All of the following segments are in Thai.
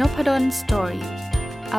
n o p ด d o สตอรี่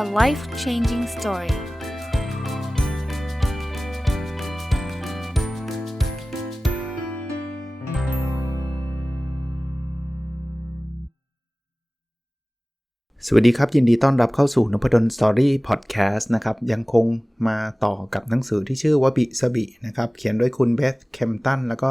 a life changing story สวัสดีครับ ยินดีต้อนรับเข้าสู่นพดลสตอรี่พอดแคสต์นะครับ ยังคงมาต่อกับหนังสือที่ชื่อว่าบิสบินะครับ เขียนโดยคุณเบธเคมตันแล้วก็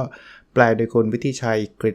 แปลโดยคุณวิทิชัยกริ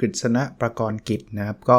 กฤษณะประกรณ์กิจนะครับ ก็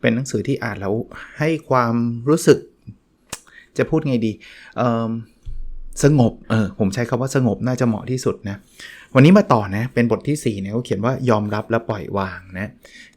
เป็นหนังสือที่อ่านแล้วให้ความรู้สึก จะพูดไงดีสงบเออผมใช้คำว่าสงบน่าจะเหมาะที่สุดนะวันนี้มาต่อนะ เป็นบทที่4เนี่ยเขาเขียนว่ายอมรับและปล่อยวางนะ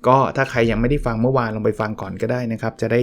ก็ถ้าใครยังไม่ได้ฟังเมื่อวานลองไปฟังก่อนก็ได้นะครับ จะได้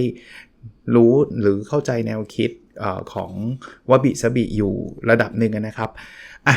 รู้หรือเข้าใจแนวคิดอของวบิสบิอยู่ระดับหนึ่งนะครับอะ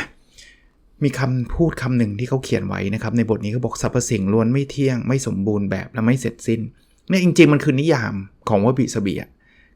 มีคำพูดคำหนึ่งที่เขาเขียนไว้นะครับในบทนี้เขาบอกสรรพสิ่งล้วนไม่เที่ยงไม่สมบูรณ์แบบและไม่เสร็จสิ้นเนี่ยจริง ๆ มันคือนิยามของว่าบิสเบีย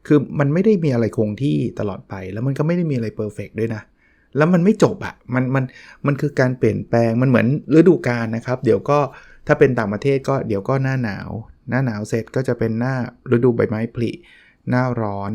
คือมันไม่ได้มีอะไรคงที่ตลอดไป แล้วมันก็ไม่ได้มีอะไรเพอร์เฟกด้วยนะ แล้วมันไม่จบอะมันมันมันคือการเปลี่ยนแปลงมันเหมือนฤดูกาลนะครับ เดี๋ยวก็ถ้าเป็นต่างประเทศก็เดี๋ยวก็หน้าหนาว หน้าหนาวเสร็จก็จะเป็นหน้าฤดูใบไม้ผลิหน้าร้อน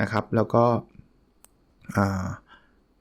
นะครับ แล้วก็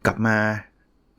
กลับมา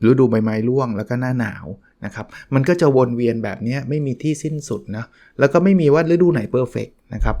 ฤดูใบไม้ร่วงแล้วก็หน้าหนาวนะครับ มันก็จะวนเวียนแบบนี้ไม่มีที่สิ้นสุดนะ แล้วก็ไม่มีว่าฤดูไหนเพอร์เฟกนะครับ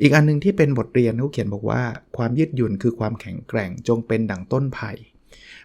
อีกอันนึงที่เป็นบทเรียนเขาเขียนบอกว่า ความยืดหยุ่นคือความแข็งแกร่งจงเป็นดั่งต้นไผ่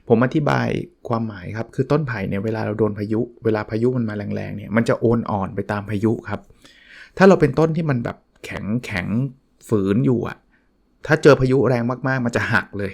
ผมอธิบายความหมายครับ คือต้นไผ่เนี่ยเวลาเราโดนพายุ เวลาพายุมันมาแรงๆเนี่ย มันจะโอนอ่อนไปตามพายุครับ ถ้าเราเป็นต้นที่มันแบบแข็งแข็งฝืนอยู่อะถ้าเจอพายุแรงมากๆ มันจะหักเลย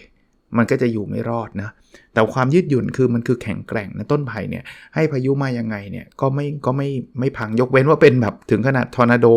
มันก็จะอยู่ไม่รอดนะ แต่ความยืดหยุ่นคือมันคือแข็งแกร่งนะต้นไผ่เนี่ยให้พายุมายังไงเนี่ยก็ไม่ก็ไม่ไม่พังยกเว้นว่าเป็นแบบถึงขนาดทอร์นาโด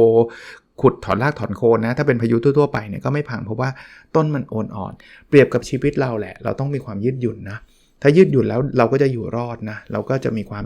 ขุดถอนรากถอนโคนนะ ถ้าเป็นพายุทั่วๆไปเนี่ยก็ไม่พังเพราะว่าต้นมันโอนอ่อน เปรียบกับชีวิตเราแหละ เราต้องมีความยืดหยุ่นนะถ้ายืดหยุ่นแล้วเราก็จะอยู่รอดนะเราก็จะมีความ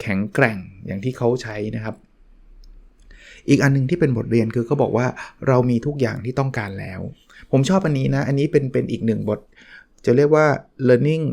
แข็งแกร่งอย่างที่เขาใช้นะครับ อีกอันนึงที่เป็นบทเรียนคือเขาบอกว่าเรามีทุกอย่างที่ต้องการแล้ว ผมชอบอันนี้นะ อันนี้เป็นเป็นอีกหนึ่งบท จะเรียกว่า learning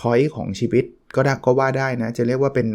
point ของชีวิตก็ได้ก็ว่าได้นะ จะเรียกว่าเป็น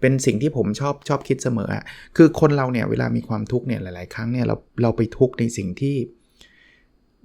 เป็นสิ่งที่ผมชอบชอบคิดเสมออะคือคนเราเนี่ยเวลามีความทุกข์เนี่ยหลาย ๆ ครั้งเนี่ยเราเราไปทุกข์ในสิ่งที่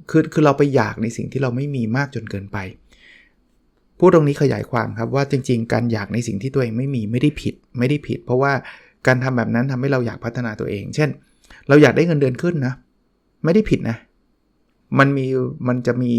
คือคือเราไปอยากในสิ่งที่เราไม่มีมากจนเกินไป พูดตรงนี้ขยายความครับว่าจริง ๆ การอยากในสิ่งที่ตัวเองไม่มีไม่ได้ผิดไม่ได้ผิด เพราะว่าการทำแบบนั้นทำให้เราอยากพัฒนาตัวเอง เช่น เราอยากได้เงินเดือนขึ้นนะ ไม่ได้ผิดนะ มันมีมันจะมี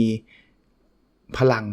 พลัง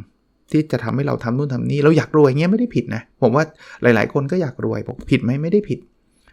ที่จะทำให้เราทำนู่นทำนี่เราอยากรวยเงี้ยไม่ได้ผิดนะ ผมว่าหลาย ๆ คนก็อยากรวยผิดไหมไม่ได้ผิด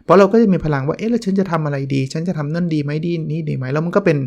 เพราะเราก็จะมีพลังว่าเอ๊ะแล้วฉันจะทำอะไรดี ฉันจะทำนั่นดีไหมดีนี่ดีไหมแล้วมันก็เป็น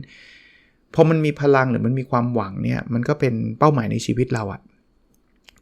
พอมันมีพลังหรือมันมีความหวังเนี่ยมันก็เป็นเป้าหมายในชีวิตเราอะ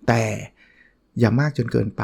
แต่อย่ามากจนเกินไป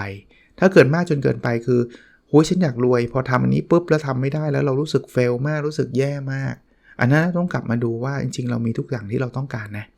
ถ้าเกิดมากจนเกินไปคือโหฉันอยากรวย พอทำอันนี้ปุ๊บแล้วทำไม่ได้แล้วเรารู้สึกเฟลมากรู้สึกแย่มาก อันนั้นต้องกลับมาดูว่าจริง ๆ เรามีทุกอย่างที่เราต้องการนะเ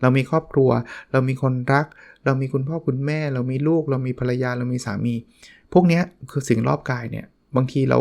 เรามีครอบครัว เรามีคนรัก เรามีคุณพ่อคุณแม่ เรามีลูก เรามีภรรยาเรามีสามี พวกนี้คือสิ่งรอบกายเนี่ยบางทีเรา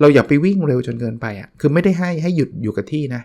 เราอย่าไปวิ่งเร็วจนเกินไปอะ่ะคือไม่ได้ให้ให้หยุดอยู่กับที่นะ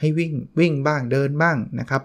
ให้วิ่งวิ่งบ้างเดินบ้างนะครับ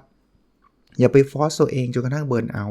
อย่าไปฟอสตัวเองจนกระทั่งเบิร์นเอา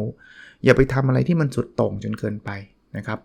อย่าไปทำอะไรที่มันสุดโต่งจนเกินไปนะครับ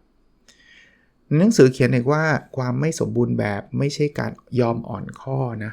หนังสือเขียนเองว่าความไม่สมบูรณ์แบบไม่ใช่การยอมอ่อนข้อนะ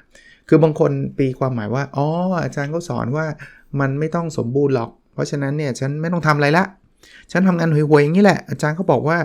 คือบางคนปีความหมายว่าอ๋ออาจารย์เขาสอนว่ามันไม่ต้องสมบูรณ์หรอก เพราะฉะนั้นเนี่ยฉันไม่ต้องทำอะไรละ ฉันทำงานห่วยๆอย่างนี้แหละ อาจารย์เขาบอกว่า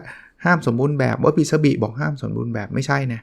ห้ามสมบูรณ์แบบว่าปีสบีบอกห้ามสมบูรณ์แบบไม่ใช่นะ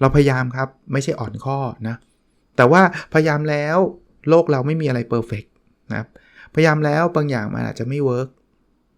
เราพยายามครับไม่ใช่อ่อนข้อนะแต่ว่าพยายามแล้วโลกเราไม่มีอะไรเพอร์เฟกนะพยายามแล้วบางอย่างมันอาจจะไม่เวิร์ก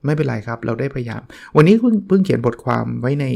ไม่เป็นไรครับ เราได้พยายาม วันนี้เพิ่งเพิ่งเขียนบทความไว้ใน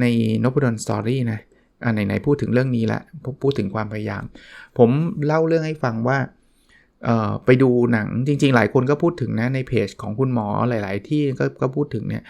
ในนบุดอนสตอรี่นะ อ่าไหนๆพูดถึงเรื่องนี้ละพูดถึงความพยายาม ผมเล่าเรื่องให้ฟังว่าไปดูหนังจริง ๆ หลายคนก็พูดถึงนะในเพจของคุณหมอหลาย ๆ ที่ก็ก็พูดถึงเนี่ย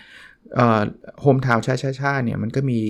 โฮมทาวชาชาชาเนี่ยมันก็มี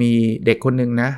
มีเด็กคนหนึ่งนะ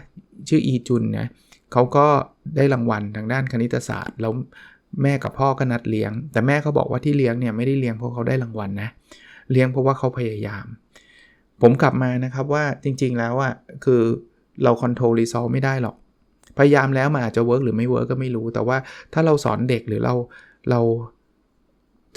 ชื่ออีจุนนะเขาก็ได้รางวัลทางด้านคณิตศาสตร์ แล้วแม่กับพ่อก็นัดเลี้ยง แต่แม่เขาบอกว่าที่เลี้ยงเนี่ยไม่ได้เลี้ยงเพราะเขาได้รางวัลนะเลี้ยงเพราะว่าเขาพยายาม ผมกลับมานะครับว่าจริง ๆ แล้วอะคือ เราคอนโทรลรีซอไม่ได้หรอก พยายามแล้วมันอาจจะเวิร์กหรือไม่เวิร์กก็ไม่รู้ แต่ว่าถ้าเราสอนเด็กหรือเราเรา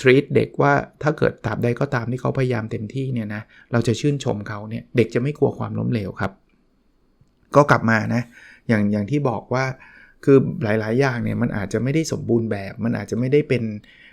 treat เด็กว่าถ้าเกิดตราบใดก็ตามที่เขาพยายามเต็มที่เนี่ยนะเราจะชื่นชมเขาเนี่ยเด็กจะไม่กลัวความล้มเหลวครับ ก็กลับมานะอย่างอย่างที่บอกว่าคือหลาย ๆ อย่างเนี่ยมันอาจจะไม่ได้สมบูรณ์แบบ มันอาจจะไม่ได้เป็น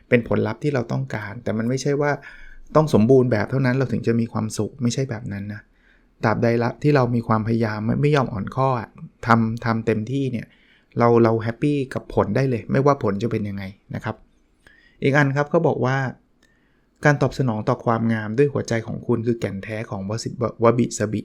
เป็นผลลัพธ์ที่เราต้องการ แต่มันไม่ใช่ว่าต้องสมบูรณ์แบบเท่านั้นเราถึงจะมีความสุขไม่ใช่แบบนั้นนะ ตราบใดละที่เรามีความพยายามไม่ไม่ยอมอ่อนข้อทำทำเต็มที่เนี่ยเราเราแฮปปี้กับผลได้เลย ไม่ว่าผลจะเป็นยังไงนะครับ อีกอันครับเขาบอกว่า การตอบสนองต่อความงามด้วยหัวใจของคุณคือแก่นแท้ของวสิวบิสบิ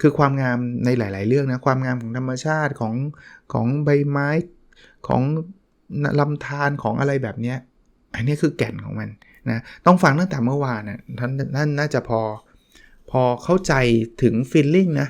คือความงามในหลาย ๆ เรื่องนะความงามของธรรมชาติของของใบไม้ของลำธารของอะไรแบบนี้อันนี้คือแก่นของมันนะต้องฟังตั้งแต่เมื่อวานนะท่านนั่นน่าจะพอ พอเข้าใจถึงฟีลลิ่งนะ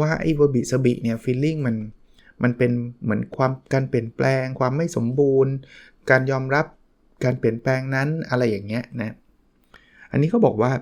ว่าไอ้วบิสบิเนี่ยฟีลลิ่งมันมันเป็นเหมือนความการเปลี่ยนแปลง ความไม่สมบูรณ์ การยอมรับการเปลี่ยนแปลงนั้นอะไรอย่างเงี้ยนะ อันนี้เขาบอกว่า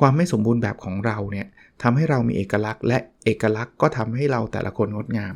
ความไม่สมบูรณ์แบบของเราเนี่ยทำให้เรามีเอกลักษณ์ และเอกลักษณ์ก็ทำให้เราแต่ละคนงดงาม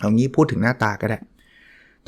เอางี้พูดถึงหน้าตาก็ได้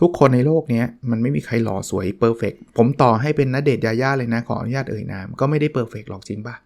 ทุกคนในโลกนี้มันไม่มีใครหล่อสวยเพอร์เฟกผมต่อให้เป็นนัดเดทยาย่าเลยนะ ขออนุญาตเอ่ยนาม ก็ไม่ได้เพอร์เฟกหรอกจริงปะ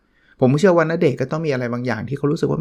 ผมเชื่อว่านัเดทก็ต้องมีอะไรบางอย่างที่เขารู้สึกว่า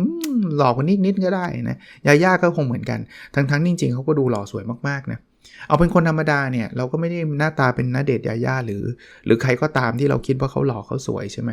หล่อกว่านิดนิดก็ได้นะยาย่าก็คงเหมือนกัน ทั้งทั้งจริงๆเขาก็ดูหล่อสวยมากๆนะเอาเป็นคนธรรมดาเนี่ยเราก็ไม่ได้หน้าตาเป็นนัเดทยาย่าหรือ หรือใครก็ตามที่เราคิดว่าเขาหล่อเขาสวยใช่ไหม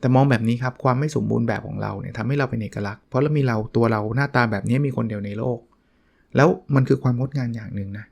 แต่มองแบบนี้ครับความไม่สมบูรณ์แบบของเราเนี่ยทำให้เราเป็นเอกลักษณ์เพราะเรามีเราตัวเราหน้าตาแบบนี้มีคนเดียวในโลก แล้วมันคือความงดงามอย่างหนึ่งนะ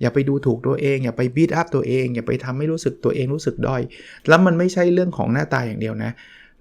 อย่าไปดูถูกตัวเอง อย่าไปบีทอัพตัวเอง อย่าไปทำให้รู้สึกตัวเองรู้สึกด้อย แล้วมันไม่ใช่เรื่องของหน้าตาอย่างเดียวนะ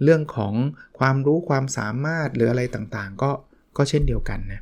เรื่องของความรู้ความสามารถหรืออะไรต่างๆ ก็ก็เช่นเดียวกันนะ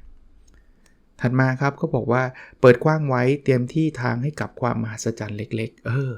ถัดมาครับก็บอกว่าเปิดกว้างไว้เตรียมที่ทางให้กับความมหัศจรรย์เล็ก ๆ เออ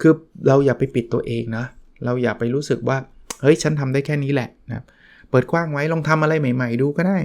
คือเราอย่าไปปิดตัวเองนะเราอย่าไปรู้สึกว่าเฮ้ยฉันทำได้แค่นี้แหละนะเปิดกว้างไว้ลองทำอะไรใหม่ ๆ ดูก็ได้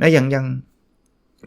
นะอย่างอย่าง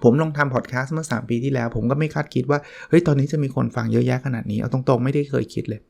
ผมลองทำพอดแคสต์เมื่อ 3 ปีที่แล้ว ผมก็ไม่คาดคิดว่าเฮ้ยตอนนี้จะมีคนฟังเยอะแยะขนาดนี้เอาตรงๆไม่ได้เคยคิดเลย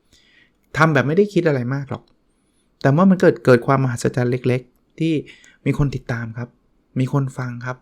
ทำแบบไม่ได้คิดอะไรมากหรอก แต่ว่ามันเกิดเกิดความมหัศจรรย์เล็ก ๆ ที่มีคนติดตามครับ มีคนฟังครับ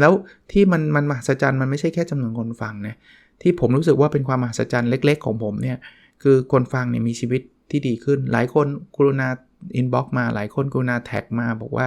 แล้วที่มันมันมหัศจรรย์มันไม่ใช่แค่จำนวนคนฟังนะที่ผมรู้สึกว่าเป็นความมหัศจรรย์เล็ก ๆ ของผมเนี่ยคือคนฟังเนี่ยมีชีวิตที่ดีขึ้น หลายคนกรุณาอินบ็อกมาหลายคนกรุณาแท็กมาบอกว่า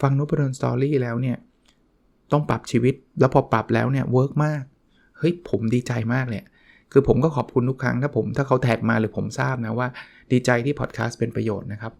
ฟังนพดลสตอรี่แล้วเนี่ยต้องปรับชีวิตแล้วพอปรับแล้วเนี่ยเวิร์กมากเฮ้ยผมดีใจมากเลย คือผมก็ขอบคุณทุกครั้งถ้าผมถ้าเขาแท็กมาหรือผมทราบนะว่าดีใจที่พอดแคสต์เป็นประโยชน์นะครับ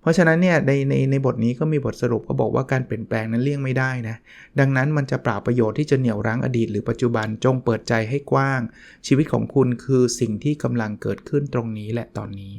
เพราะฉะนั้นเนี่ยในในในบทนี้ก็มีบทสรุปก็บอกว่าการเปลี่ยนแปลงนั้นเลี่ยงไม่ได้นะ ดังนั้นมันจะปราบประโยชน์ที่จะเหนี่ยวรั้งอดีตหรือปัจจุบันจงเปิดใจให้กว้าง ชีวิตของคุณคือสิ่งที่กำลังเกิดขึ้นตรงนี้และตอนนี้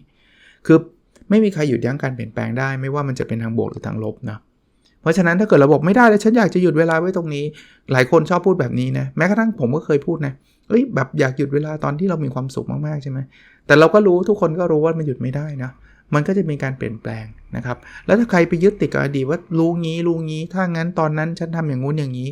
คือไม่มีใครหยุดยั้งการเปลี่ยนแปลงได้ไม่ว่ามันจะเป็นทางบวกหรือทางลบนะเพราะฉะนั้นถ้าเกิดระบบไม่ได้เลยฉันอยากจะหยุดเวลาไว้ตรงนี้ หลายคนชอบพูดแบบนี้นะแม้กระทั่งผมก็เคยพูดนะ เอ้ยแบบอยากหยุดเวลาตอนที่เรามีความสุขมากๆใช่ไหมแต่เราก็รู้ทุกคนก็รู้ว่ามันหยุดไม่ได้นะมันก็จะมีการเปลี่ยนแปลงนะครับ แล้วถ้าใครไปยึดติดกับอดีตว่ารู้งี้รู้งี้ ถ้างั้นตอนนั้นฉันทำอย่างงู้นอย่างนี้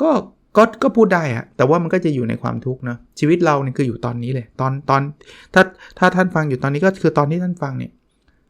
ก็ก็ก็พูดได้อะแต่ว่ามันก็จะอยู่ในความทุกข์นะชีวิตเราเนี่ยคืออยู่ตอนนี้เลย ตอนตอนถ้าถ้าท่านฟังอยู่ตอนนี้ก็คือตอนที่ท่านฟังเนี่ย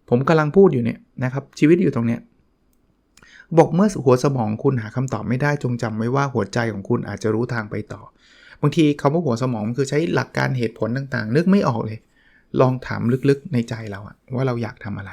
ผมกำลังพูดอยู่เนี่ยนะครับชีวิตอยู่ตรงเนี้ยบอกเมื่อหัวสมองคุณหาคำตอบไม่ได้จงจำไว้ว่าหัวใจของคุณอาจจะรู้ทางไปต่อ บางทีคำว่าหัวสมองคือใช้หลักการเหตุผลต่างๆ นึกไม่ออกเลย ลองถามลึกๆในใจเราว่าเราอยากทำอะไร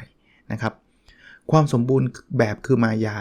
นะครับ ความสมบูรณ์แบบคือมายา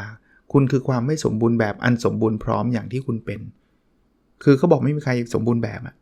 คุณคือความไม่สมบูรณ์แบบอันสมบูรณ์พร้อมอย่างที่คุณเป็น คือเขาบอกไม่มีใครสมบูรณ์แบบอะ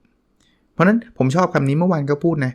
เพราะนั้นผมชอบคำนี้เมื่อวานก็พูดนะ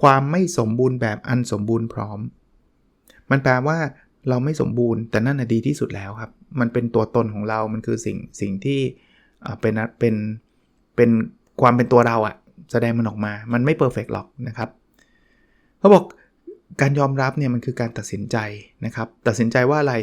ความไม่สมบูรณ์แบบอันสมบูรณ์พร้อม มันแปลว่าเราไม่สมบูรณ์แต่นั่นดีที่สุดแล้วครับ มันเป็นตัวตนของเรา มันคือสิ่งสิ่งที่เป็นเป็น เป็นความเป็นตัวเราอะแสดงมันออกมา มันไม่เพอร์เฟกหรอกนะครับเขาบอกการยอมรับเนี่ยมันคือการตัดสินใจนะครับ ตัดสินใจว่าอะไร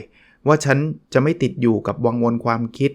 ว่าฉันจะไม่ติดอยู่กับวังวนความคิด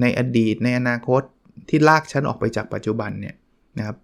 ในอดีต ในอนาคตที่ลากฉันออกไปจากปัจจุบันเนี่ยนะครับ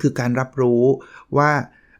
คือการรับรู้ว่า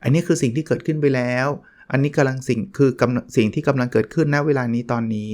อันนี้คือสิ่งที่เกิดขึ้นไปแล้ว อันนี้กำลังสิ่งคือกำสิ่งที่กำลังเกิดขึ้นณเวลานี้ตอนนี้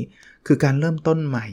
คือการเริ่มต้นใหม่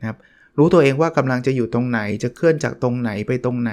นะครับ รู้ตัวเองว่ากำลังจะอยู่ตรงไหน จะเคลื่อนจากตรงไหนไปตรงไหน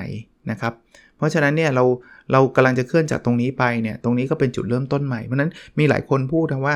นะครับ เพราะฉะนั้นเนี่ยเราเรากำลังจะเคลื่อนจากตรงนี้ไปเนี่ยตรงนี้ก็เป็นจุดเริ่มต้นใหม่ เพราะนั้นมีหลายคนพูดนะว่า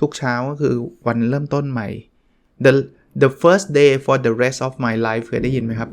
ทุกเช้าก็คือวันเริ่มต้นใหม่ the the first day for the rest of my life เคยได้ยินไหมครับ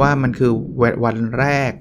ว่ามันคือวันแรก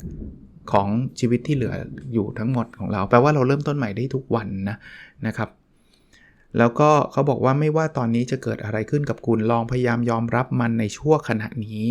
ของชีวิตที่เหลืออยู่ทั้งหมดของเรา แปลว่าเราเริ่มต้นใหม่ได้ทุกวันนะนะครับ แล้วก็เขาบอกว่าไม่ว่าตอนนี้จะเกิดอะไรขึ้นกับคุณลองพยายามยอมรับมันในช่วงขณะนี้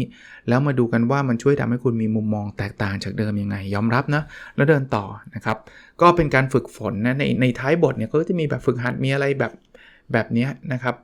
แล้วมาดูกันว่ามันช่วยทำให้คุณมีมุมมองแตกต่างจากเดิมยังไง ยอมรับนะแล้วเดินต่อนะครับ ก็เป็นการฝึกฝนนะในในท้ายบทเนี่ยก็จะมีแบบฝึกหัดมีอะไรแบบแบบนี้นะครับ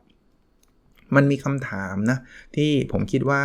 มันมีคำถามนะที่ผมคิดว่า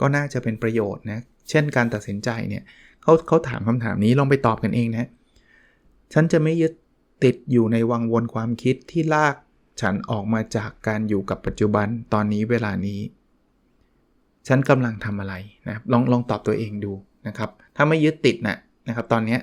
ก็น่าจะเป็นประโยชน์นะเช่นการตัดสินใจเนี่ยเขาเขาถามคำถามนี้ลองไปตอบกันเองนะฉันจะไม่ยึดติดอยู่ในวังวนความคิดที่ลาก ฉันออกมาจากการอยู่กับปัจจุบันตอนนี้เวลานี้ ฉันกำลังทำอะไรนะลองลองตอบตัวเองดูนะครับ ถ้าไม่ยึดติดนะนะครับ ตอนนี้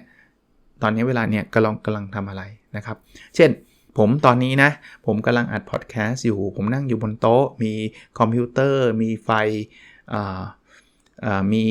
ตอนนี้เวลาเนี้ยกำลังกำลังทำอะไรนะครับ เช่นผมตอนนี้นะ ผมกำลังอัดพอดแคสต์อยู่ ผมนั่งอยู่บนโต๊ะ มีคอมพิวเตอร์ มีไฟมี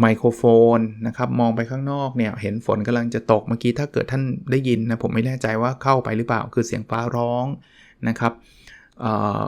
ไมโครโฟนนะครับ มองไปข้างนอกเนี่ย เห็นฝนกำลังจะตก เมื่อกี้ถ้าเกิดท่านได้ยินนะ ผมไม่แน่ใจว่าเข้าไปหรือเปล่า คือเสียงฟ้าร้อง นะครับออ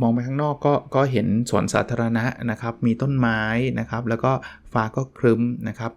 มองไปข้างนอกก็ก็เห็นสวนสาธารณะนะครับ มีต้นไม้นะครับ แล้วก็ฟ้าก็ครึ้มนะครับ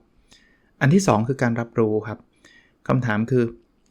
อันที่ 2 คือการรับรู้ครับคำถามคือ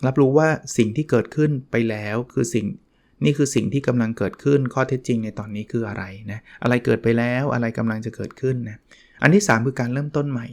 รับรู้ว่าสิ่งที่เกิดขึ้นไปแล้วคือสิ่งนี่คือสิ่งที่กำลังเกิดขึ้นข้อเท็จจริงในตอนนี้คืออะไรนะอะไรเกิดไปแล้วอะไรกำลังจะเกิดขึ้นนะอันที่ 3 คือการเริ่มต้นใหม่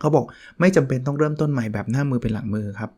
เขาบอกไม่จำเป็นต้องเริ่มต้นใหม่แบบหน้ามือเป็นหลังมือครับ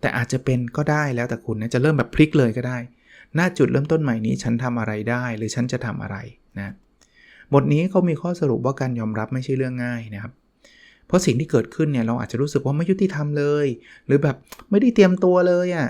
แต่อาจจะเป็นก็ได้แล้วแต่คุณนะจะเริ่มแบบพลิกเลยก็ได้ หน้าจุดเริ่มต้นใหม่นี้ฉันทำอะไรได้ หรือฉันจะทำอะไรนะบทนี้เขามีข้อสรุปว่าการยอมรับไม่ใช่เรื่องง่ายนะครับ เพราะสิ่งที่เกิดขึ้นเนี่ยเราอาจจะรู้สึกว่าไม่ยุติธรรมเลย หรือแบบไม่ได้เตรียมตัวเลยอะ่ะ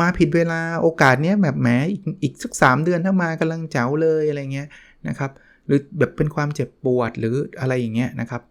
มาผิดเวลาโอกาสเนี้ยแบบแหมอีกอีกสักสเดือนถ้ามากำลังเจ๋าเลยอะไรเงี้ยนะครับหรือแบบเป็นความเจ็บปวดหรืออะไรอย่างเงี้ยนะครับ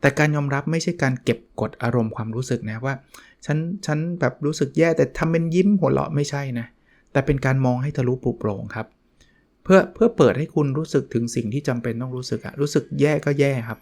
แต่การยอมรับไม่ใช่การเก็บกดอารมณ์ความรู้สึกนะว่าฉันฉันแบบรู้สึกแย่แต่ทำเป็นยิ้มหัวเราะไม่ใช่นะ แต่เป็นการมองให้ทะลุปลุกโปร่งครับ เพื่อเพื่อเปิดให้คุณรู้สึกถึงสิ่งที่จำเป็นต้องรู้สึกอะรู้สึกแย่ก็แย่ครับ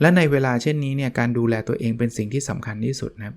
และในเวลาเช่นนี้เนี่ยการดูแลตัวเองเป็นสิ่งที่สำคัญที่สุดนะครับ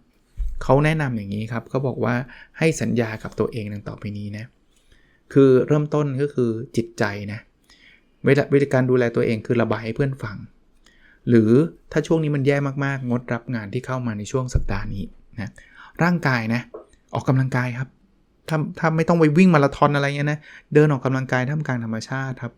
เขาแนะนำอย่างนี้ครับเขาบอกว่าให้สัญญากับตัวเองดังต่อไปนี้นะคือเริ่มต้นก็คือจิตใจนะเวลาวิธีการดูแลตัวเองคือระบายให้เพื่อนฟัง หรือถ้าช่วงนี้มันแย่มากๆ งดรับงานที่เข้ามาในช่วงสัปดาห์นี้นะร่างกายนะออกกำลังกายครับ ถ้าถ้าไม่ต้องไปวิ่งมาราธอนอะไรเงี้ยนะ เดินออกกำลังกายท่ามกลางธรรมชาติครับ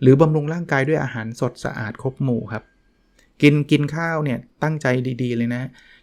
หรือบำรุงร่างกายด้วยอาหารสดสะอาดครบหมู่ครับ กินกินข้าวเนี่ยตั้งใจดีๆ เลยนะ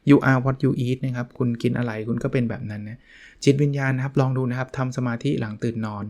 you are what you eat นะครับ คุณกินอะไรคุณก็เป็นแบบนั้นนะ จิตวิญญาณครับ ลองดูนะครับทำสมาธิหลังตื่นนอน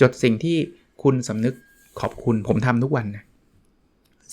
จดสิ่งที่คุณสำนึกขอบคุณผมทำทุกวันนะ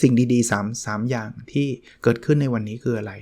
สิ่งดีๆ3 3อย่างที่เกิดขึ้นในวันนี้คืออะไร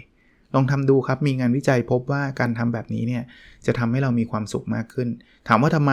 ลองทำดูครับ มีงานวิจัยพบว่าการทำแบบนี้เนี่ยจะทำให้เรามีความสุขมากขึ้น ถามว่าทำไม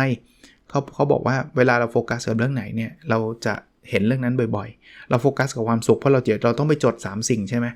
เขาเขาบอกว่าเวลาเราโฟกัสกับเรื่องไหนเนี่ยเราจะเห็นเรื่องนั้นบ่อยๆ เราโฟกัสกับความสุขเพราะเราเจอเราต้องไปจด 3 สิ่งใช่ไหม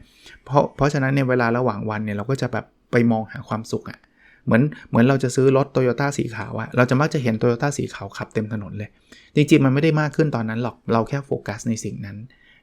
เพราะเพราะฉะนั้นเนี่ยเวลาระหว่างวันเนี่ยเราก็จะแบบไปมองหาความสุขอะ่ะเหมือนเหมือนเราจะซื้อรถโตโยต้าสีขาวอะเราจะมักจะเห็นโตโยต้าสีขาวขับเต็มถนนเลย จริงๆ มันไม่ได้มากขึ้นตอนนั้นหรอก เราแค่โฟกัสในสิ่งนั้น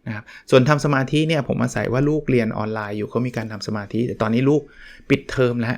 นะครับส่วนทำสมาธิเนี่ยผมอาศัยว่าลูกเรียนออนไลน์อยู่เขามีการทำสมาธิ แต่ตอนนี้ลูกปิดเทอมแล้ว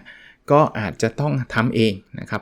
ก็อาจจะต้องทำเองนะครับ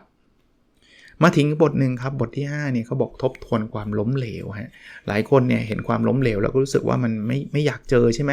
มาถึงบทหนึ่งครับบทที่5เนี่ยเขาบอกทบทวนความล้มเหลวฮะหลายคนเนี่ยเห็นความล้มเหลวแล้วก็รู้สึกว่ามันไม่ไม่อยากเจอใช่ไหม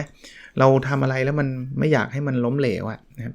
เราทำอะไรแล้วมันไม่อยากให้มันล้มเหลวอะนะครับ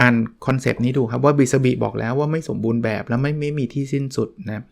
อ่านคอนเซปต์นี้ดูครับว่าบิสบีบอกแล้วว่าไม่สมบูรณ์แบบแล้วไม่ไม่มีที่สิ้นสุดนะ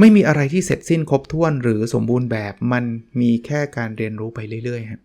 ไม่มีอะไรที่เสร็จสิ้นครบถ้วนหรือสมบูรณ์แบบมันมีแค่การเรียนรู้ไปเรื่อยๆครับ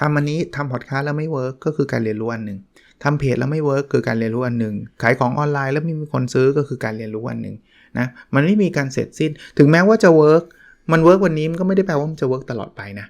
ทำอันนี้ทำพอดคาสต์แล้วไม่เวิร์กก็คือการเรียนรู้อันหนึ่งทำเพจแล้วไม่เวิร์กคือการเรียนรู้อันหนึ่งขายของออนไลน์แล้วไม่มีคนซื้อก็คือการเรียนรู้อันหนึ่งนะมันไม่มีการเสร็จสิ้น ถึงแม้ว่าจะเวิร์กมันเวิร์กวันนี้มันก็ไม่ได้แปลว่ามันจะเวิร์กตลอดไปนะ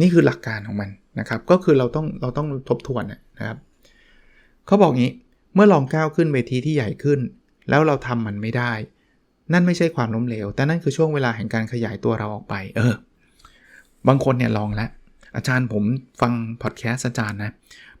นี่คือหลักการของมันนะครับ ก็คือเราต้องเราต้องทบทวนนะครับเขาบอกงี้เมื่อลองก้าวขึ้นเวทีที่ใหญ่ขึ้น แล้วเราทำมันไม่ได้ นั่นไม่ใช่ความล้มเหลว แต่นั่นคือช่วงเวลาแห่งการขยายตัวเราออกไป เออ บางคนเนี่ยลองแล้ว อาจารย์ผมฟังพอดแคสต์อาจารย์นะ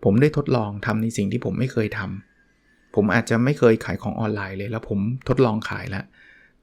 ผมได้ทดลองทำในสิ่งที่ผมไม่เคยทำผมอาจจะไม่เคยขายของออนไลน์เลย แล้วผมทดลองขายแล้ว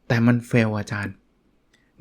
แต่มันเฟลอาจารย์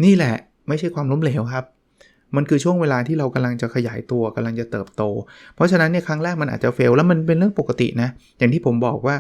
นี่แหละไม่ใช่ความล้มเหลวครับ มันคือช่วงเวลาที่เรากำลังจะขยายตัวกำลังจะเติบโต เพราะฉะนั้นเนี่ยครั้งแรกมันอาจจะเฟลแล้วมันเป็นเรื่องปกตินะ อย่างที่ผมบอกว่า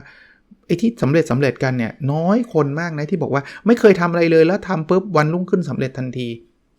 ไอ้ที่สำเร็จสำเร็จกันเนี่ยน้อยคนมากนะที่บอกว่าไม่เคยทำอะไรเลยแล้วทำปุ๊บวันรุ่งขึ้นสำเร็จทันที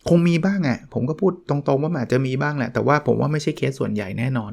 คงมีบ้างอะ่ะผมก็พูดตรงๆว่าอาจจะมีบ้างแหละแต่ว่าผมว่าไม่ใช่เคสส่วนใหญ่แน่นอน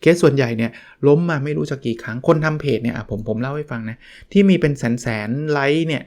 เคสส่วนใหญ่เนี่ยล้มมาไม่รู้จะกี่ครั้งคนทำเพจเนี่ยผมผมเล่าให้ฟังนะที่มีเป็นแสนแสนไลค์เนี่ย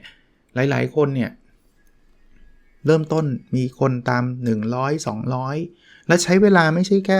หลายๆ คนเนี่ยเริ่มต้นมีคนตาม 100 200 แล้วใช้เวลาไม่ใช่แค่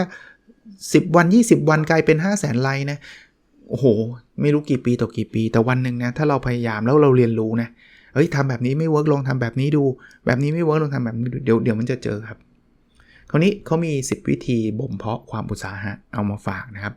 10 วัน 20 วันกลายเป็น 5 0 0แสนไลค์นะ โอ้โห ไม่รู้กี่ปีต่อกี่ปี แต่วันหนึ่งนะ ถ้าเราพยายามแล้วเราเรียนรู้นะ เฮ้ยทำแบบนี้ไม่เวิร์กลองทำแบบนี้ดู แบบนี้ไม่เวิร์กลองทำแบบนี้เดี๋ยวเดี๋ยวมันจะเจอครับ คราวนี้เขามี 10 วิธีบ่มเพาะความอุตสาหะเอามาฝากนะครับ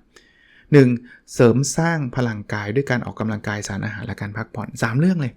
1. เสริมสร้างพลังกายด้วยการออกกำลังกายสารอาหารและการพักผ่อน 3 เรื่องเลย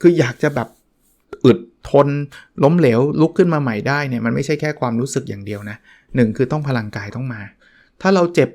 คืออยากจะแบบอึดทนล้มเหลวลุกขึ้นมาใหม่ได้เนี่ยมันไม่ใช่แค่ความรู้สึกอย่างเดียวนะหนึ่งคือต้องพลังกายต้องมา ถ้าเราเจ็บ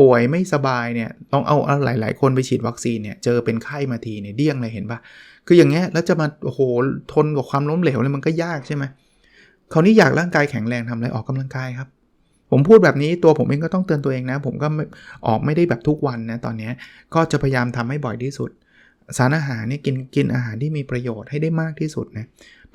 ป่วยไม่สบายเนี่ยต้องเอาเอาหลาย ๆ คนไปฉีดวัคซีนเนี่ยเจอเป็นไข้มาทีเนี่ยเดี้ยงเลยเห็นปะคืออย่างเงี้ยแล้วจะมาโอ้โหทนกับความล้มเหลวเลยมันก็ยากใช่ไหมคราวนี้อยากร่างกายแข็งแรงทำอะไรออกกำลังกายครับ ผมพูดแบบนี้ตัวผมเองก็ต้องเตือนตัวเองนะ ผมก็ออกไม่ได้แบบทุกวันนะตอนนี้ก็จะพยายามทำให้บ่อยที่สุด สารอาหารเนี่ยกินกินอาหารที่มีประโยชน์ให้ได้มากที่สุดนะ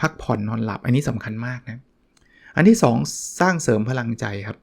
พักผ่อนนอนหลับอันนี้สำคัญมากนะอันที่ 2 สร้างเสริมพลังใจครับ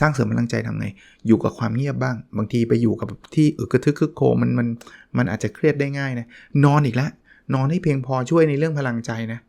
สร้างเสริมพลังใจทำไง อยู่กับความเงียบบ้าง บางทีไปอยู่กับที่อึกระทึกคึกโคมันมันมันอาจจะเครียดได้ง่ายนะ นอนอีกแล้วนอนให้เพียงพอช่วยในเรื่องพลังใจนะ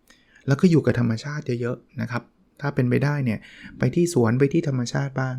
แล้วก็อยู่กับธรรมชาติเยอะๆนะครับ ถ้าเป็นไปได้เนี่ย ไปที่สวนไปที่ธรรมชาติบ้าง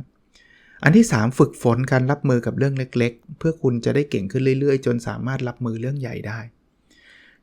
อันที่ 3 ฝึกฝนการรับมือกับเรื่องเล็ก ๆ เพื่อคุณจะได้เก่งขึ้นเรื่อยๆ จนสามารถรับมือเรื่องใหญ่ได้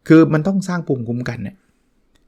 คือมันต้องสร้างภูมิคุ้มกันเนี่ย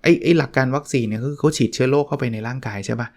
ไอ้ไอ้หลักการวัคซีนเนี่ยคือเขาฉีดเชื้อโรคเข้าไปในร่างกายใช่ปะ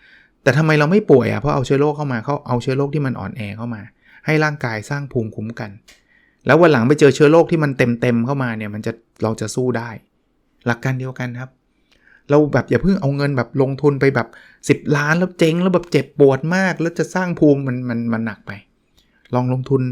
แต่ทำไมเราไม่ป่วยอะเพราะเอาเชื้อโรคเข้ามาเขาเอาเชื้อโรคที่มันอ่อนแอเข้ามา ให้ร่างกายสร้างภูมิคุ้มกัน แล้ววันหลังไปเจอเชื้อโรคที่มันเต็มๆเข้ามาเนี่ยมันจะเราจะสู้ได้ หลักการเดียวกันครับ เราแบบอย่าเพิ่งเอาเงินแบบลงทุนไปแบบ 10 ล้านแล้วเจ๊งแล้วแบบเจ็บปวดมาก แล้วจะสร้างภูมิมันมันมันหนักไป ลองลงทุน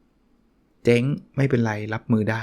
2,000 เจ๊งไม่เป็นไรรับมือได้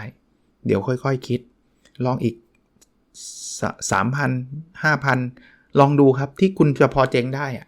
เดี๋ยวค่อยๆคคิด ลองอีก3,000 5,000 ลองดูครับที่คุณจะพอเจ๊งได้อะ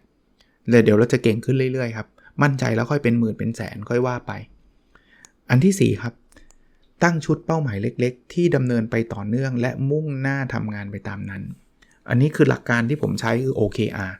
เลยเดี๋ยวเราจะเก่งขึ้นเรื่อยๆครับมั่นใจแล้วค่อยเป็นหมื่นเป็นแสนค่อยว่าไป อันที่ 4 ครับ ตั้งชุดเป้าหมายเล็ก ๆ ที่ดำเนินไปต่อเนื่อง และมุ่งหน้าทำงานไปตามนั้น อันนี้คือหลักการที่ผมใช้คือ OKR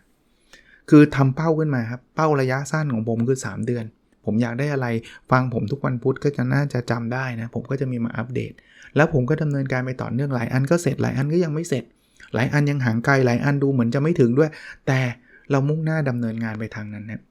คือทำเป้าขึ้นมาครับเป้าระยะสั้นของผมคือ 3 เดือน ผมอยากได้อะไรฟังผมทุกวันพุธก็จะน่าจะจำได้นะ ผมก็จะมีมาอัปเดต แล้วผมก็ดำเนินการไปต่อเนื่องหลายอันก็เสร็จหลายอันก็ยังไม่เสร็จ หลายอันยังห่างไกลหลายอันดูเหมือนจะไม่ถึงด้วย แต่เรามุ่งหน้าดำเนินงานไปทางนั้นนะ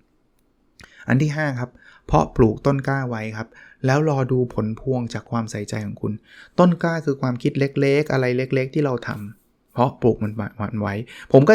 อันที่ 5 ครับ เพาะปลูกต้นกล้าไว้ครับ แล้วรอดูผลพวงจากความใส่ใจของคุณ ต้นกล้าคือความคิดเล็กๆ อะไรเล็ก ๆ ที่เราทำเพราะปลูกมันมันไว้ ผมก็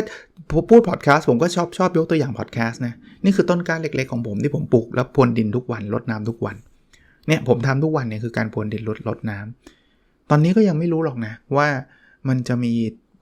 พูดพอดแคสต์ผมก็ชอบชอบยกตัวอย่างพอดแคสต์นะ นี่คือต้นกล้าเล็ก ๆ ของผมที่ผมปลูกแล้วพรวนดินทุกวันรดน้ำทุกวัน เนี่ยผมทำทุกวันเนี่ยคือการพรวนดินรดรดน้ำตอนนี้ก็ยังไม่รู้หรอกนะว่ามันจะมี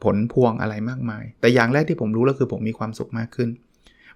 ผลพวงอะไรมากมาย แต่อย่างแรกที่ผมรู้แล้วคือผมมีความสุขมากขึ้น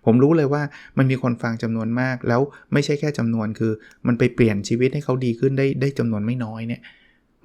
ผมรู้เลยว่ามันมีคนฟังจำนวนมาก แล้วไม่ใช่แค่จำนวนคือ มันไปเปลี่ยนชีวิตให้เขาดีขึ้นได้ได้จำนวนไม่น้อยเนี่ย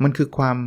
มันคือความ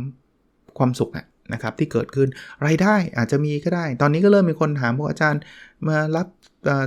ความสุขอะนะครับที่เกิดขึ้นรายได้อาจจะมีก็ได้ ตอนนี้ก็เริ่มมีคนถามพวกอาจารย์มารับ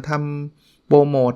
ทำโปรโมท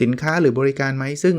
สินค้าหรือบริการไหมซึ่ง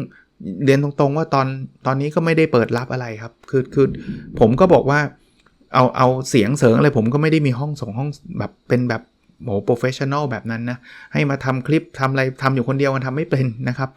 เรียนตรงๆว่าตอนตอนนี้ก็ไม่ได้เปิดรับอะไรครับ คือคือผมก็บอกว่า เอาเอาเสียงเสริงอะไรผมก็ไม่ได้มีห้องส่งห้องแบบเป็นแบบโหโปรเฟชชั่นอลแบบนั้นนะ ให้มาทำคลิปทำอะไรทำอยู่คนเดียวมันทำไม่เป็นนะครับ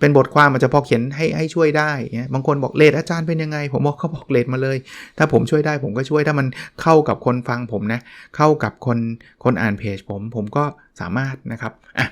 เป็นบทความมันจะพอเขียนให้ให้ช่วยได้ บางคนบอกเลดอาจารย์เป็นยังไง ผมบอกเขาบอกเลดมาเลย ถ้าผมช่วยได้ผมก็ช่วยถ้ามันเข้ากับคนฟังผมนะ เข้ากับคนคนอ่านเพจผมผมก็สามารถนะครับอะ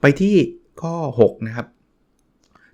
ไปที่ข้อ 6 นะครับ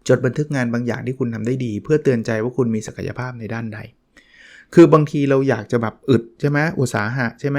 จดบันทึกงานบางอย่างที่คุณทำได้ดี เพื่อเตือนใจว่าคุณมีศักยภาพในด้านใด คือบางทีเราอยากจะแบบอึดใช่ไหมอุตสาหะใช่ไหม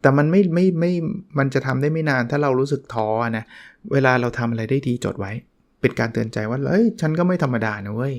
แต่มันไม่ไม่ไม่มันจะทำได้ไม่นานถ้าเรารู้สึกท้อนะเวลาเราทำอะไรได้ดีจดไว้ เป็นการเตือนใจว่าเอ้ยฉันก็ไม่ธรรมดานะเว้ย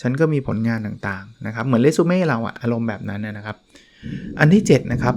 ฉันก็มีผลงานต่างๆนะครับเหมือนเรซูเม่เราอะอารมณ์แบบนั้นนะครับ อันที่ 7 นะครับ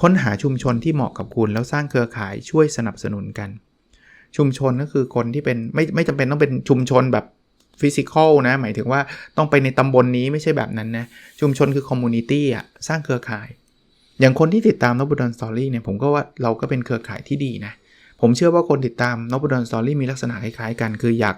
ค้นหาชุมชนที่เหมาะกับคุณ แล้วสร้างเครือข่ายช่วยสนับสนุนกัน ชุมชนก็คือคนที่เป็นไม่ไม่จำเป็นต้องเป็นชุมชนแบบ ฟิสิกอลนะหมายถึงว่าต้องไปในตำบลนนี้ไม่ใช่แบบนั้นนะชุมชนคือคอมมูนิตี้อะสร้างเครือข่าย อย่างคนที่ติดตามนบุดอนสตอรี่เนี่ยผมก็ว่าเราก็เป็นเครือข่ายที่ดีนะผมเชื่อว่าคนติดตามนบุดอนสตอรี่มีลักษณะคล้ายๆกัน คืออยาก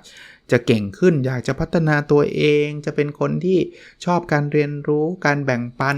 จะเก่งขึ้น อยากจะพัฒนาตัวเอง จะเป็นคนที่ชอบการเรียนรู้การแบ่งปัน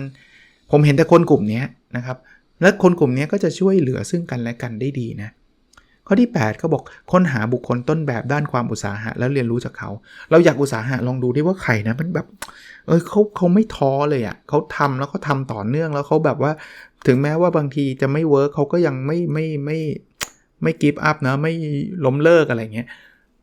ผมเห็นแต่คนกลุ่มนี้นะครับและคนกลุ่มนี้ก็จะช่วยเหลือซึ่งกันและกันได้ดีนะ ข้อที่8เขาบอกค้นหาบุคคลต้นแบบด้านความอุตสาหะ แล้วเรียนรู้จากเขา เราอยากอุตสาหะลองดูดิว่าใครนะมันแบบเออเขาเขาไม่ท้อเลยอะ่ะเขาทำแล้วเขาทาต่อเนื่องแล้วเขาแบบว่า ถึงแม้ว่าบางทีจะไม่เวิร์กเขาก็ยังไม่ไม่ไม่ไม่กิฟต์อัพนะไม่ล้มเลิกอะไรเงี้ย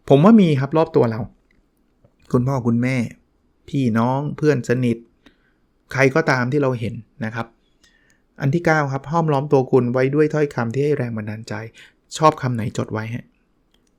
ผมว่ามีครับรอบตัวเรา คุณพ่อคุณแม่ พี่น้องเพื่อนสนิท ใครก็ตามที่เราเห็นนะครับ อันที่ 9 ครับห้อมล้อมตัวคุณไว้ด้วยถ้อยคำที่ให้แรงบันดาลใจ ชอบคำไหนจดไว้ฮะ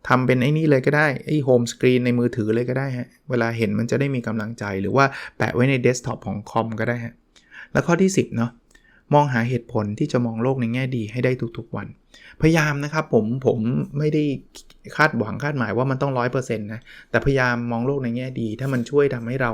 ทำเป็นไอ้นี่เลยก็ได้ ไอ้โฮมสกรีนในมือถือเลยก็ได้ฮะ เวลาเห็นมันจะได้มีกำลังใจ หรือว่าแปะไว้ในเดสก์ท็อปของคอมก็ได้ฮะ แล้วข้อที่ 10 เนาะมองหาเหตุผลที่จะมองโลกในแง่ดีให้ได้ทุกๆวัน พยายามนะครับผมผมไม่ได้คาดหวังคาดหมายว่ามันต้องร้อยเปอร์เซ็นต์นะ แต่พยายามมองโลกในแง่ดี ถ้ามันช่วยทำให้เรา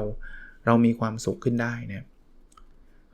เรามีความสุขขึ้นได้นะ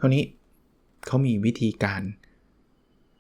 คราวนี้เขามีวิธีการ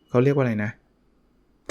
เขาเรียกว่าอะไรนะ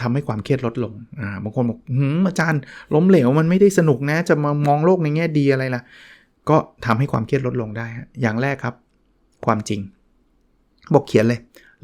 ทำให้ความเครียดลดลง อ่า บางคนบอกหืมอาจารย์ล้มเหลวมันไม่ได้สนุกนะ จะมามองโลกในแง่ดีอะไรล่ะ ก็ทำให้ความเครียดลดลงได้ อย่างแรกครับ ความจริง บอกเขียนเลย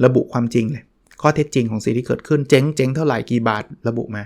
ระบุความจริงเลย ข้อเท็จจริงของสิ่งที่เกิดขึ้น เจ๊งเจ๊งเท่าไหร่กี่บาท ระบุมา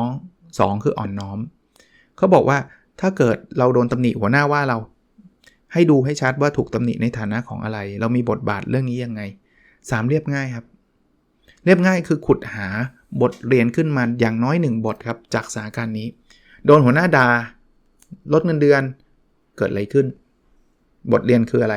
2 2คืออ่อนน้อม เขาบอกว่าถ้าเกิดเราโดนตำหนิหัวหน้าว่าเรา ให้ดูให้ชัดว่าถูกตำหนิในฐานะของอะไร เรามีบทบาทเรื่องนี้ยังไง 3 เรียบง่ายครับ เรียบง่ายคือขุดหา บทเรียนขึ้นมาอย่างน้อย 1 บทครับจากสถานการณ์นี้ โดนหัวหน้าดาลดเงินเดือนเกิดอะไรขึ้น บทเรียนคืออะไร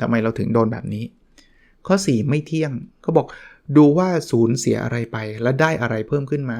ทำไมเราถึงโดนแบบนี้ ข้อ 4 ไม่เที่ยงเขาบอกดูว่าศูนย์เสียอะไรไปและได้อะไรเพิ่มขึ้นมา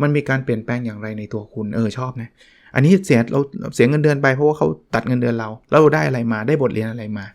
มันมีการเปลี่ยนแปลงอย่างไรในตัวคุณเออชอบนะอันนี้เสียเราเสียเงินเดือนไปเพราะว่าเขาตัดเงินเดือนเราแล้วเราได้อะไรมาได้บทเรียนอะไรมา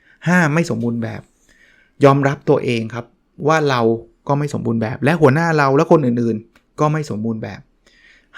5. ไม่สมบูรณ์แบบ ยอมรับตัวเองครับว่าเรา ก็ไม่สมบูรณ์แบบ และหัวหน้าเราและคนอื่นๆ ก็ไม่สมบูรณ์แบบ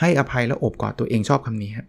ให้อภัยและอบกอดตัวเองชอบคำนี้ครับ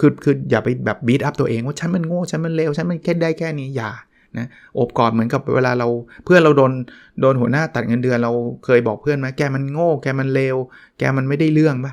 คือคืออย่าไปแบบบีทอัพตัวเองว่าฉันมันโง่ฉันมันเลวฉันมันแค่ได้แค่นี้อย่านะอบกอดเหมือนกับเวลาเราเพื่อนเราโดนโดนหัวหน้าตัดเงินเดือนเราเคยบอกเพื่อนไหมแกมันโง่แกมันเลวแกมันไม่ได้เรื่องปะ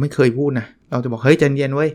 ไม่เคยพูดนะเราจะบอกเฮ้ยใจเย็นเว้ย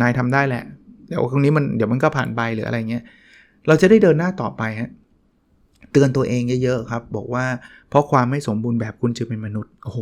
นายทำได้แหละเดี๋ยวครั้งนี้มันเดี๋ยวมันก็ผ่านไปหรืออะไรเงี้ยเราจะได้เดินหน้าต่อไปฮะ ตือนตัวเองเยอะๆครับ บอกว่าเพราะความไม่สมบูรณ์แบบคุณจึงเป็นมนุษย์โอ้โห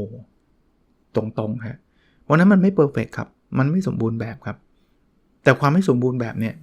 ตรงๆครับเพราะนั้นมันไม่เพอร์เฟกครับ มันไม่สมบูรณ์แบบครับ แต่ความไม่สมบูรณ์แบบเนี่ย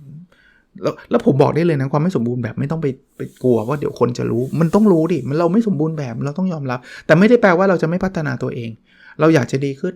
แล้วแล้วผมบอกได้เลยนะความไม่สมบูรณ์แบบไม่ต้องไปไปกลัวว่าเดี๋ยวคนจะรู้ มันต้องรู้ดิมันเราไม่สมบูรณ์แบบเราต้องยอมรับ แต่ไม่ได้แปลว่าเราจะไม่พัฒนาตัวเอง เราอยากจะดีขึ้น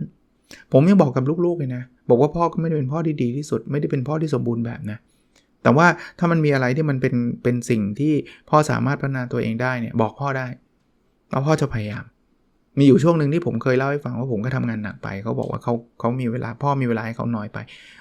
ผมยังบอกกับลูกๆเลยนะ บอกว่าพ่อก็ไม่ได้เป็นพ่อที่ดีที่สุด ไม่ได้เป็นพ่อที่สมบูรณ์แบบนะ แต่ว่าถ้ามันมีอะไรที่มันเป็นเป็นสิ่งที่พ่อสามารถพัฒนาตัวเองได้เนี่ยบอกพ่อได้แล้วพ่อจะพยายาม มีอยู่ช่วงหนึ่งที่ผมเคยเล่าให้ฟังว่าผมก็ทำงานหนักไปเขาบอกว่าเขาเขามีเวลาพ่อมีเวลาให้เขาน้อยไป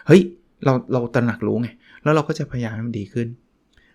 เฮ้ยเราเราตระหนักรู้ไงแล้วเราก็จะพยายามให้มันดีขึ้น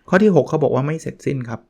ข้อที่ 6 เขาบอกว่าไม่เสร็จสิ้นครับ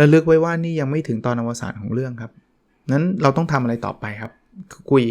ระลึกไว้ว่านี่ยังไม่ถึงตอนอวสานของเรื่องครับนั้นเราต้องทำอะไรต่อไปครับ คุย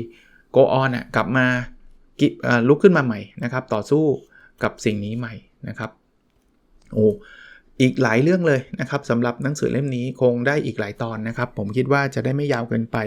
go on อะกลับมาลุกขึ้นมาใหม่นะครับ ต่อสู้กับสิ่งนี้ใหม่นะครับ โอ้อีกหลายเรื่องเลยนะครับสำหรับหนังสือเล่มนี้คงได้อีกหลายตอนนะครับ ผมคิดว่าจะได้ไม่ยาวเกินไป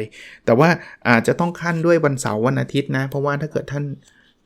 แต่ว่าอาจจะต้องขั้นด้วยวันเสาร์วันอาทิตย์นะ เพราะว่าถ้าเกิดท่าน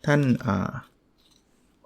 ท่าน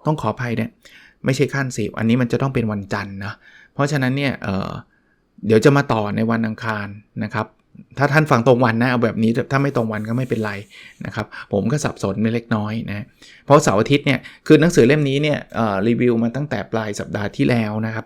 ต้องขออภัยเนี่ยไม่ใช่ขั้นสิอันนี้มันจะต้องเป็นวันจันทร์นะเพราะฉะนั้นเนี่ยเเดี๋ยวจะมาต่อในวันอังคารนะครับ ถ้าท่านฟังตรงวันนะเอาแบบนี้ถ้าไม่ตรงวันก็ไม่เป็นไรนะครับผมก็สับสนไม่เล็กน้อยนะเพราะเสาร์อาทิตย์เนี่ยคือหนังสือเล่มนี้เนี่ยรีวิวมาตั้งแต่ปลายสัปดาห์ที่แล้วนะครับ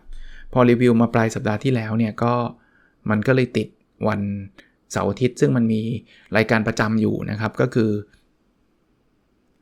พอรีวิวมาปลายสัปดาห์ที่แล้วเนี่ยก็มันก็เลยติดวันเสาร์อาทิตย์ ซึ่งมันมีรายการประจำอยู่นะครับก็คือ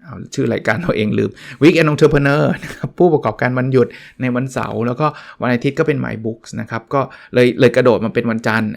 เอาชื่อรายการเราเองลืม Weekend Entrepreneur นะครับผู้ประกอบการวันหยุดในวันเสาร์แล้วก็วันอาทิตย์ก็เป็น My Books นะครับก็เลยเลยกระโดดมาเป็นวันจันทร์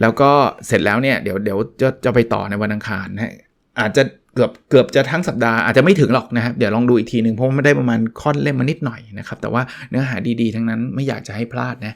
แล้วก็เสร็จแล้วเนี่ยเดี๋ยวเดี๋ยวจะจะไปต่อในวันอังคารนะอาจจะเกือบเกือบจะทั้งสัปดาห์อาจจะไม่ถึงหรอกนะครับ เดี๋ยวลองดูอีกทีหนึ่งเพราะมันได้ประมาณค่อนเล่มมานิดหน่อยนะครับ แต่ว่าเนื้อหาดีๆ ทั้งนั้นไม่อยากจะให้พลาดนะ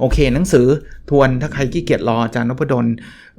โอเค หนังสือทวนถ้าใครขี้เกียจรออาจารย์นพดล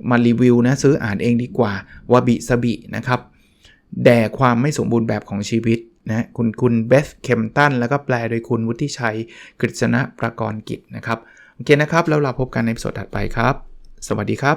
มารีวิวนะซื้ออ่านเองดีกว่าวาบิสบินะครับแด่ความไม่สมบูรณ์แบบของชีวิตนะคุณคุณเบสเคมตันแล้วก็แปลโดยคุณวุฒิชัยกฤษณะประกรณ์กิจนะครับโอเคนะครับแล้วเราพบกันในสดถัดไปครับ สวัสดีครับ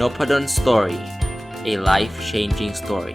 n o p a d o n Story a life changing story